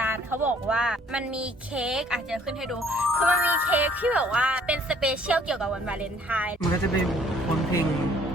ร้านเขาบอกว่ามันมีเค้กอาจจะขึ้นให้ดู คือมันมีเค้กที่แบบว่าเป็นสเปเชียลเกี่ยวกับวันวาเลนไทน์มันก็จะเป็นพ้นเพลง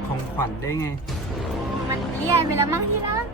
ของขวัญได้ไง มันเลี่ยนไปแล้วมั้งที่รัก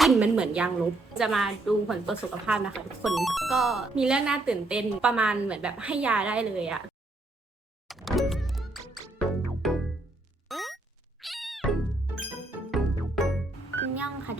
กลิ่นมันเหมือนยางลบ จะมาดูผลตรวจสุขภาพนะคะทุกคน ก็มีเรื่องน่าตื่นเต้นประมาณเหมือนแบบให้ยาได้เลยอะ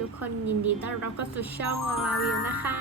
ทุกคนยินดีต้อนรับเข้าสู่ช่องวาวาวิวนะคะ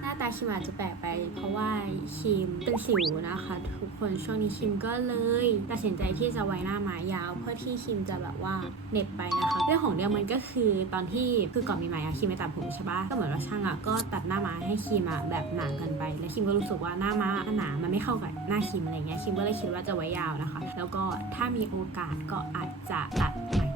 หน้าตาคิมอาจจะแปลกไป เพราะว่าคิมเป็นสิวนะคะ ทุกคนช่วงนี้คิมก็เลยตัดสินใจที่จะไว้หน้ามายาว เพื่อที่คิมจะแบบว่าเน็บไปนะคะเรื่องของเรื่องมันก็คือตอนที่คือก่อนมีไหมอะคิมไม่ตัดผมใช่ปะก็เหมือนว่าช่างอะก็ตัดหน้าม้าให้คิมอะแบบหนาเกินไป แล้วคิมก็รู้สึกว่าหน้าม้าหนามันไม่เข้ากับหน้าคิมอะไรเงี้ยคิมก็เลยคิดว่าจะไว้ยาวนะคะ แล้วก็ถ้ามีโอกาสก็อาจจะตัดใหม่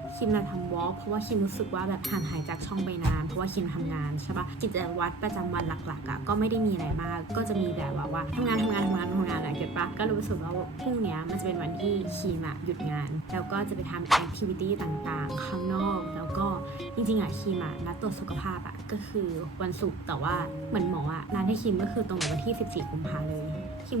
คิมมาทำวอล์กเพราะว่าคิมรู้สึกว่าแบบห่างหายจากช่องไปนานเพราะว่าคิมทำงานใช่ปะกิจวัตรประจำวันหลักๆอะก็ไม่ได้มีอะไรมาก ก็จะมีแบบว่าว่าทำงานทำงานทำงานทำงานอะไรเก็ตปะก็รู้สึกว่าพรุ่งนี้มันจะเป็นวันที่คิมอะหยุดงาน แล้วก็จะไปทำแอคทิวิตี้ต่างๆ ข้างนอก แล้วก็จริงๆอะคิมอะนัดตรวจสุขภาพอะก็คือวันศุกร์แต่ว่าเหมือนหมออะนัดให้คิมก็คือตรงกับวันที่ 14 กุมภาเลย คิม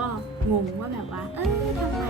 ก็งงว่าแบบว่า เอ้ยทำไม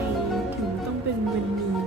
ถึงต้องเป็นวันนี้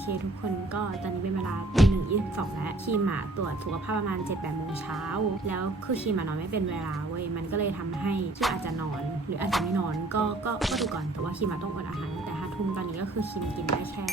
เคทุกคนก็ตอนนี้เป็นเวลาตีหนึ่งยี่สิบสองแล้วคีมอะตรวจสุขภาพประมาณ7จ็ดแปดโมงเช้าแล้วคือคีมอะนอนไม่เป็นเวลาเว้ยมันก็เลยทำให้คีมอาจจะนอน หรืออาจจะไม่นอนก็ก็ก็ดูก่อนแต่ว่าคีมอะต้องอดอาหารตั้งแต่ห้าทุ่มตอนนี้ก็คือคีมกินได้แค่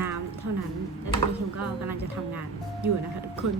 น้ำเท่านั้นและตอนนี้คีมก็กำลังจะทำงานอยู่นะคะทุกคน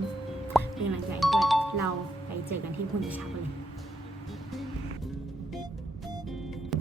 เป็นกำลังใจด้วยเราไปเจอกันที่พุ่งนี้เช้าเลย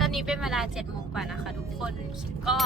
ตอนนี้เป็นเวลา7จ็ดโมงกว่านะคะทุกคนคิมก็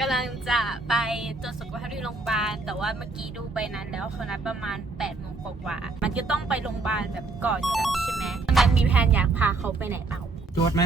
กำลังจะไปตรวจสุขภาพที่โรงพยาบาล แต่ว่าเมื่อกี้ดูไปนั้นแล้วเขานัดประมาณ8ปดโมงกว่าๆมันก็ต้องไปโรงพยาบาลแบบก่อนอยู่แล้วใช่ไหมมันมีแผนอยากพาเขาไปไหนเปล่าจวดไหม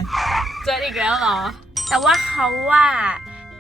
เจออีกแล้วเหรอ แต่ว่าเขาว่า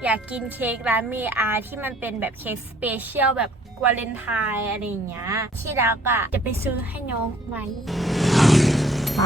อยากกินเค้กร้านเมอาที่มันเป็นแบบเค้กสเปเชียลแบบวาเลนไทน์อะไรอย่างเงี้ยที่รักอะจะไปซื้อให้น้องไหมไป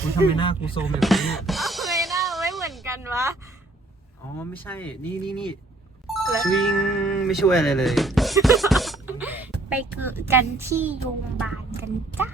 กูทำไมหน้ากูโซมแบบนี้เนี่ยไม่น่าไม่เหมือนกันวะ อ๋อไม่ใช่ นี่นี่นี่แล้วชวิงไม่ช่วยอะไรเลย ไปเกิดกันที่โรงพยาบาลกันจ้า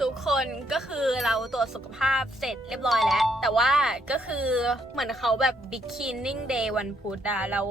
ทุกคนก็คือเราตรวจสุขภาพเสร็จเรียบร้อยแล้ว แต่ว่าก็คือเหมือนเขาแบบ Big Cleaning Day วันพุธอะแล้ว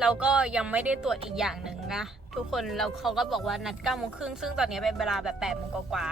เราก็ยังไม่ได้ตรวจอีกอย่างหนึ่งนะ ทุกคนแล้วเขาก็บอกว่านัด9โมงครึ่งซึ่งตอนนี้เป็นเวลาแบบ8โมงกว่า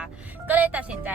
ก็เลยตัดสินใจ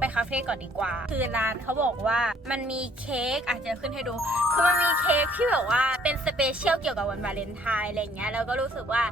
ไปคาเฟ่ก่อนดีกว่า คือร้านเขาบอกว่ามันมีเค้กอาจจะขึ้นให้ดูคือมันมีเค้กที่แบบว่าเป็นสเปเชียลเกี่ยวกับวันวาเลนไทน์อะไรเงี้ยแล้วก็รู้สึกว่า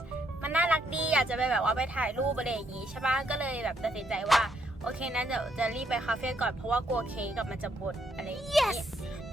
มันน่ารักดีอยากจะไปแบบว่าไปถ่ายรูปอะไรอย่างงี้ใช่ปะก็เลยแบบตัดสินใจว่า โอเคนั้นเดี๋ยวจะรีบไปคาเฟ่ก่อนเพราะว่ากลัวเค้กกับมันจะบดอะไรอย่างงี้ yes!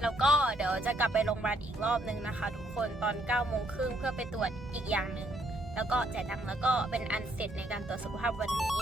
แล้วก็เดี๋ยวจะกลับไปโรงพยาบาลอีกรอบนึงนะคะ ทุกคนตอน9โมงครึ่งเพื่อไปตรวจอีกอย่างหนึ่งแล้วก็จ่ายตังค์แล้วก็เป็นอันเสร็จในการตรวจสุขภาพวันนี้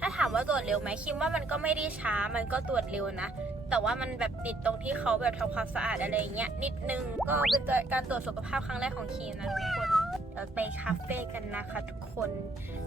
ถ้าถามว่าตรวจเร็วไหมคิดว่ามันก็ไม่ได้ช้ามันก็ตรวจเร็วนะ แต่ว่ามันแบบติดตรงที่เขาแบบทำความสะอาดอะไรอย่างเงี้ยนิดนึงก็เป็นตัวการตรวจสุขภาพครั้งแรกของคีมนะทุกคน เราไปคาเฟ่กันนะคะทุกคน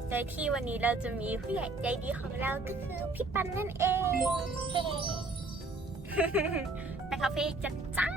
โดยที่วันนี้เราจะมีผู้ใหญ่ใจดีของเราก็คือพี่ปันนั่นเอง ไปคาเฟ่จัดจ้า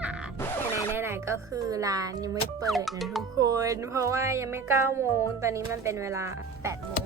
ไหนๆไหนก็คือร้านยังไม่เปิดนะทุกคน เพราะว่ายังไม่9โมง ตอนนี้มันเป็นเวลา8โมง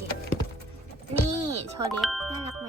50นี่โชเล็บน่ารักไหม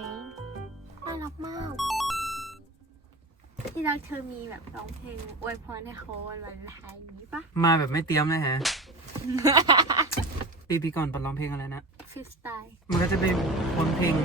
น่ารักมาก ที่รักเธอมีแบบร้องเพลงอวยพรให้เขาวันวาเลนไทน์อย่างนี้ปะมาแบบไม่เตรียมเลยฮะ ปีปีก่อนปอนร้องเพลงอะไรนะฟรีสไตล์ มันก็จะเป็นพ้นเพลง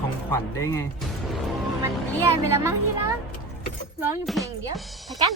ของขวัญได้ไง มันเลี่ยนไปแล้วมั้งที่รักร้องอยู่เพลงเดียวไปกัน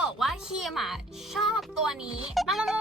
บอกว่าคีมอะชอบตัวนี้มากมากม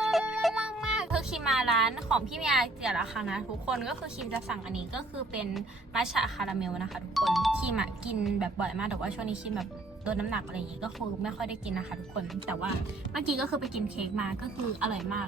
ากมากมากคือคีมมาร้านของพี่เมียเจียละครั้งนะทุกคนก็คือคีมจะสั่งอันนี้ก็คือเป็นมัชชะคาราเมลนะคะ ทุกคนคีมอะกินแบบบ่อยมากแต่ว่าช่วงนี้คีมแบบลดน้ำหนักอะไรอย่างงี้ก็คือไม่ค่อยได้กินนะคะ ทุกคนแต่ว่าเมื่อกี้ก็คือไปกินเค้กมาก็คืออร่อยมาก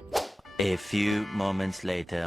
A few moments later.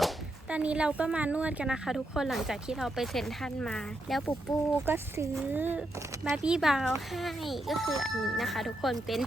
ตอนนี้เราก็มานวดกันนะคะ ทุกคนหลังจากที่เราไปเซ็นทรันมา แล้วปูปูก็ซื้อบาร์บี้บาวให้ก็คืออันนี้นะคะ ทุกคนเป็น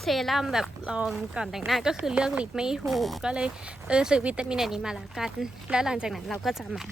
เซรั่มแบบลองก่อนแต่งหน้าก็คือเลือกลิปไม่ถูก ก็เลยเออซื้อวิตามินอันนี้มาและกัน แล้วหลังจากนั้นเราก็จะมา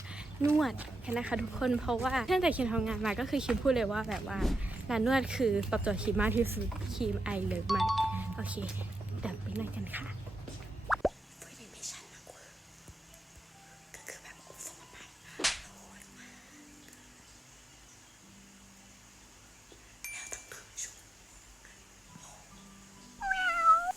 นวดกันนะคะ ทุกคนเพราะว่าตั้งแต่คิมทำงานมาก็คือคิมพูดเลยว่าแบบว่าร้านนวดคือตอบโจทย์คิมมากที่สุดคิมไอเลิฟมากโอเคเดี๋ยวไปนวดกันค่ะ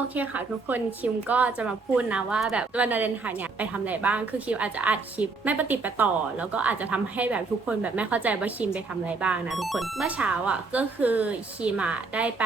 โอเคค่ะทุกคนคิมก็จะมาพูดนะว่าแบบวันวาเลนไทน์เนี่ยไปทำอะไรบ้างคือคิมอาจจะอัดคลิปไม่ปฏิปต่อ แล้วก็อาจจะทำให้แบบทุกคนแบบไม่เข้าใจว่าคิมไปทำอะไรบ้างนะทุกคนเมื่อเช้าอะก็คือคิมอะได้ไป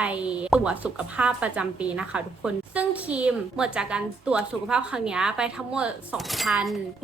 ตรวจสุขภาพประจำปีนะคะ ทุกคน ซึ่งคิมหมดจากการตรวจสุขภาพครั้งนี้ไปทั้งหมด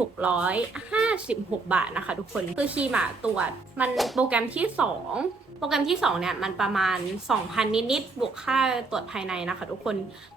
2,656 บาทนะคะ ทุกคนคือคิมอะตรวจมันโปรแกรมที่ 2 โปรแกรมที่ 2 เนี่ย มันประมาณ 2,000 นิดๆบวกค่าตรวจภายในนะคะทุกคน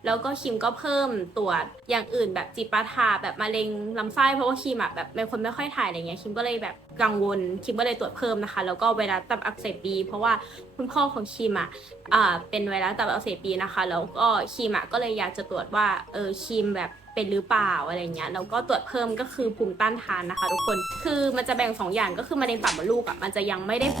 แล้วก็คิมก็เพิ่มตรวจอย่างอื่นแบบจิปาถาแบบมะเร็งลำไส้เพราะว่าคิมอะแบบเป็นคนไม่ค่อยถ่ายอะไรเงี้ยคิมก็เลยแบบกังวลคิมก็เลยตรวจเพิ่มนะคะ แล้วก็ไวรัสตับอักเสบบีเพราะว่าคุณพ่อของคิมอะอ่าเป็นไวรัสตับอักเสบบีนะคะ แล้วก็คิมอะก็เลยอยากจะตรวจว่าเออคิมแบบเป็นหรือเปล่าอะไรเงี้ยแล้วก็ตรวจเพิ่มก็คือภูมิต้านทานนะคะ ทุกคน คือมันจะแบ่งสองอย่างก็คือมะเร็งปากมดลูกอะมันจะยังไม่ได้ผ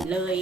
ลเลย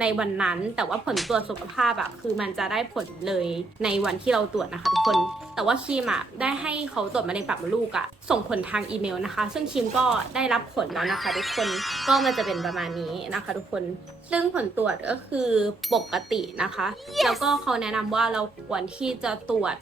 ในวันนั้น แต่ว่าผลตรวจสุขภาพอะคือมันจะได้ผลเลยในวันที่เราตรวจนะคะทุกคน แต่ว่าคิมอะได้ให้เขาตรวจมะเร็งปากมดลูกอะส่งผลทางอีเมลนะคะ ซึ่งคิมก็ได้รับผลแล้วนะคะทุกคนก็มันจะเป็นประมาณนี้นะคะ ทุกคน ซึ่งผลตรวจก็คือปกตินะคะแล้วก็เขาแนะนำว่าเราควรที่จะตรวจ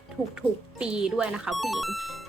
ทุกๆปีด้วยนะคะผู้หญิง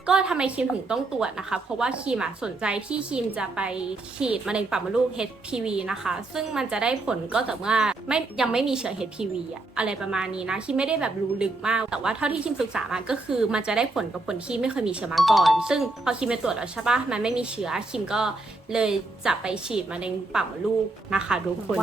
ก็ทำไมคิมถึงต้องตรวจนะคะ เพราะว่าคิมอะสนใจที่คิมจะไปฉีดมะเร็งปากมดลูก HPV นะคะ ซึ่งมันจะได้ผลก็แต่ว่าไม่ยังไม่มีเชื้อ HPV อะอะไรประมาณนี้นะคิมไม่ได้แบบรู้ลึกมาก แต่ว่าเท่าที่คิมศึกษามาก็คือมันจะได้ผลกับคนที่ไม่เคยมีเชื้อมาก่อน ซึ่งพอคิมไปตรวจแล้วใช่ปะมันไม่มีเชื้อคิมก็เลยจะไปฉีดมะเร็งปากมดลูกนะคะทุกคน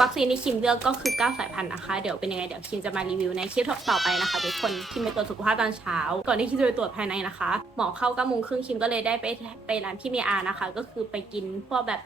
วัคซีนที่คิมเลือกก็คือ9สายพันธุ์นะคะเดี๋ยวเป็นยังไงเดี๋ยวคิมจะมารีวิวในคลิปต่อไปนะคะทุกคนคิมไปตรวจสุขภาพตอนเช้า ก่อนที่คิมจะไปตรวจภายในนะคะหมอเข้า9โมงครึ่งคิมก็เลยได้ไปไปร้านพี่เมอานะคะ ก็คือไปกินพวกแบบ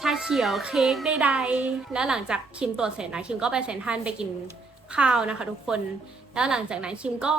ชาเขียวเค้กใดๆแล้วหลังจากคิมตรวจเสร็จนะคิมก็ไปเซนทรัลไปกินข้าวนะคะ ทุกคน แล้วหลังจากนั้นคิมก็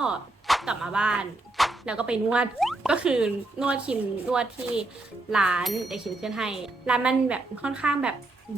กลับมาบ้าน แล้วก็ไปนวดก็คือนวดคิมนวดที่ร้านเดี๋ยวคิมขึ้นให้ร้านมันแบบค่อนข้างแบบ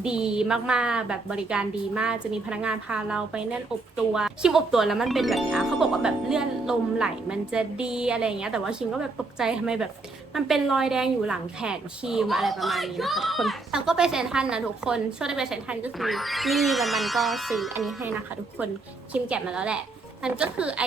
ดีมากๆ แบบบริการดีมาก จะมีพนักงานพาเราไปแน่นอบตัวคิมอบตัวแล้วมันเป็นแบบเนี้ยเขาบอกว่าแบบเลื่อนลมไหลมันจะดีอะไรเงี้ยแต่ว่าคิมก็แบบตกใจทำไมแบบ มันเป็นรอยแดงอยู่หลังแขนคิมอะไรประมาณนี้นะคะทุกคนแล้วก็ไปเซ็นทันนะทุกคนช่วงที่ไปเซ็นทันก็คือนี่แล้วมันก็ซื้ออันนี้ให้นะคะ ทุกคนคิมแกะมาแล้วแหละ มันก็คือไอ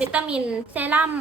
วิตามินเซรั่ม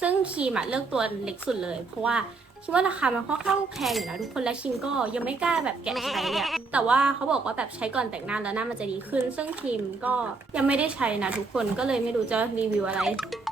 ซึ่งครีมอะเลือกตัวเล็กสุดเลย เพราะว่า คิดว่าราคามันค่อนข้างแพงอยู่นะทุกคนและคิมก็ยังไม่กล้าแบบแกะใช้เนี่ยแต่ว่าเขาบอกว่าแบบใช้ก่อนแต่งหน้าแล้วหน้ามันจะดีขึ้น ซึ่งครีมก็ยังไม่ได้ใช้นะทุกคนก็เลยไม่รู้จะรีวิวอะไร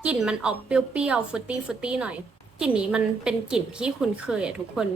กลิ่นมันออกเปรี้ยวๆฟุตตี้ฟุตตี้หน่อยกลิ่นนี้มันเป็นกลิ่นที่คุณเคยอะทุกคน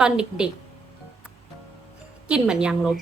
ตอนเด็กๆกลิ่นเหมือนยางลบ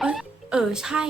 เอยเออใช่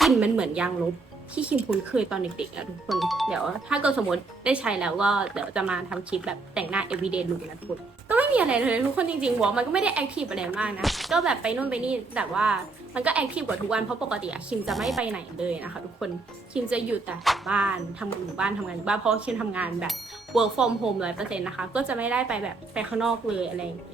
กลิ่นมันเหมือนยางลบ ที่คิมคุ้นเคยตอนเด็กๆอะทุกคน เดี๋ยวถ้าเกิดสมมติได้ใช้แล้วก็เดี๋ยวจะมาทำคลิปแบบแต่งหน้า everyday look นะทุกคนก็ไม่มีอะไรเลยทุกคนจริงๆวอมันก็ไม่ได้แอคทีฟอะไรมากนะ ก็แบบไปนู่นไปนี่แต่ว่ามันก็แอคทีฟกว่าทุกวันเพราะปกติอะคิมจะไม่ไปไหนเลยนะคะทุกคนคิมจะอยู่แต่บ้านทำงานอยู่บ้านทำงานอยู่บ้านเพราะว่าคิมทำงานแบบ work from home ร้อยเปอร์เซ็นต์นะคะก็จะไม่ได้ไปแบบไปข้างนอกเลยอะไรอย่าง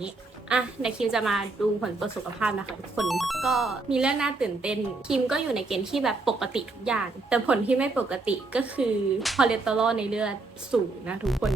นี้ อะในคิมจะมาดูผลตรวจสุขภาพนะคะทุกคนก็มีเรื่องน่าตื่นเต้นคิมก็อยู่ในเกณฑ์ที่แบบปกติทุกอย่าง แต่ผลที่ไม่ปกติก็คือคอเลสเตอรอลในเลือดสูงนะทุกคน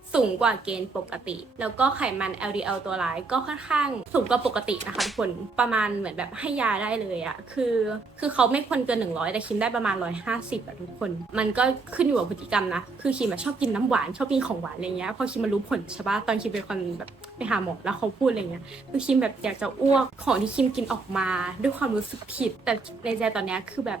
สูงกว่าเกณฑ์ปกติ แล้วก็ไขมัน LDL ตัวร้ายก็ค่อนข้างสูงกว่าปกตินะคะทุกคนประมาณเหมือนแบบให้ยาได้เลยอะคือ คือเขาไม่ควรเกิน 100 แต่คิมได้ประมาณ 150อะทุกคน มันก็ขึ้นอยู่กับพฤติกรรมนะ คือคิมอะชอบกินน้ำหวานชอบกินของหวานอะไรเงี้ยพอคิมมารู้ผลใช่ปะตอนคิมเป็นคนแบบไปหาหมอแล้วเขาพูดอะไรเงี้ยคือคิมแบบอยากจะอ้วกของที่คิมกินออกมา ด้วยความรู้สึกผิดแต่ในใจตอนนี้คือแบบ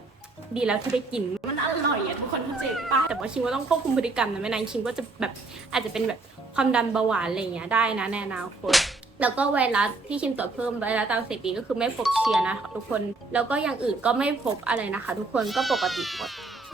ดีแล้วที่ได้กิน มันอร่อยอะทุกคนเข้าใจปะแต่ว่าคิงว่าต้องควบคุมพฤติกรรมนะไม่นั้นคิมก็จะแบบอาจจะเป็นแบบความดันเบาหวานอะไรเงี้ยได้นะในอนาคตแล้วก็ไวรัสที่คิมตรวจเพิ่มไวรัสตามเสปีก็คือไม่พบเชื้อนะคะทุกคน แล้วก็อย่างอื่นก็ไม่พบอะไรนะคะ ทุกคนก็ปกติหมด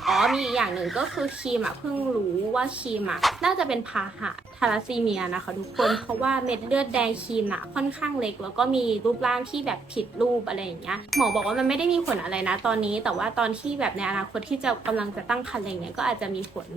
อ๋อมีอีกอย่างหนึ่งก็คือครีมอะเพิ่งรู้ว่าครีมอะน่าจะเป็นพาหะทาราซีเมียนะคะทุกคนเพราะว่าเม็ดเลือดแดงครีมอะค่อนข้างเล็ก แล้วก็มีรูปร่างที่แบบผิดรูปอะไรอย่างเงี้ยหมอบอกว่ามันไม่ได้มีผลอะไรนะตอนนี้ แต่ว่าตอนที่แบบในอนาคตที่จะกำลังจะตั้งครรภ์อะไรเงี้ยก็อาจจะมีผล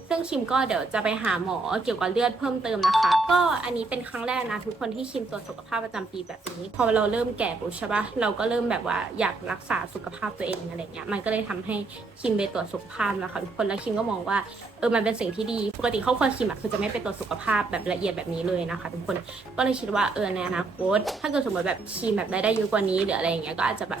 ซึ่งคิมก็เดี๋ยวจะไปหาหมอเกี่ยวกับเลือดเพิ่มเติมนะคะ ก็อันนี้เป็นครั้งแรกนะทุกคนที่คิมตรวจสุขภาพประจำปีแบบนี้ พอเราเริ่มแก่ปุ๊บใช่ปะเราก็เริ่มแบบว่าอยากรักษาสุขภาพตัวเองอะไรเงี้ยมันก็เลยทำให้คิมไปตรวจสุขภาพนะคะทุกคนแล้วคิมก็มองว่าเออมันเป็นสิ่งที่ดีปกติครอบครัวคิมอะคือจะไม่ไปตรวจสุขภาพแบบละเอียดแบบนี้เลยนะคะ ทุกคนก็เลยคิดว่าเออในอนาคตถ้าเกิดสมมติแบบคิมแบบรายได้เยอะกว่านี้หรืออะไรเงี้ยก็อาจจะแบบ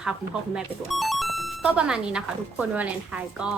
พาคุณพ่อคุณแม่ไปตรวจ ก็ประมาณนี้นะคะ ทุกคนวาเลนไทน์ก็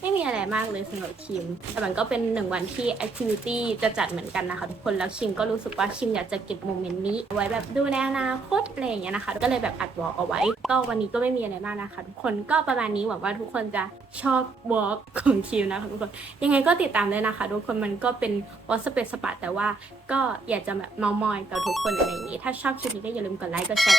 ไม่มีอะไรมากเลยสำหรับคิม แต่มันก็เป็นหนึ่งวันที่แอคทิวิตี้จะจัดเหมือนกันนะคะ ทุกคนแล้วคิมก็รู้สึกว่าคิมอยากจะเก็บโมเมนต์นี้ไว้แบบดูในอนาคตอะไรอย่างเงี้ยนะคะ ก็เลยแบบอัดวอล์กเอาไว้ ก็วันนี้ก็ไม่มีอะไรมากนะคะ ทุกคนก็ประมาณนี้หวังว่าทุกคนจะชอบวอล์กของคิมนะคะทุกคนยังไงก็ติดตามเลยนะคะ ทุกคนมันก็เป็นวอล์กสเปซสปะแต่ว่าก็อยากจะแบบเมามอยกับทุกคนอะไรอย่างงี้ถ้าชอบคลิปนี้ก็อย่าลืมกดไลค์กดแชร์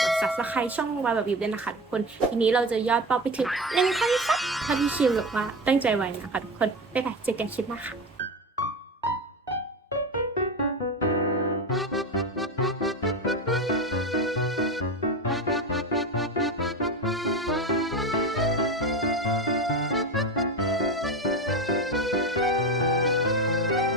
กด subscribe ช่องวายแบบวิวด้วยนะคะทุกคนทีนี้เราจะยอดเป้าไปถึงหนึ่งพันซับเท่าที่คิมแบบว่าตั้งใจไว้นะคะทุกคนบ๊ายบายเจอกันคลิปหน้าค่ะ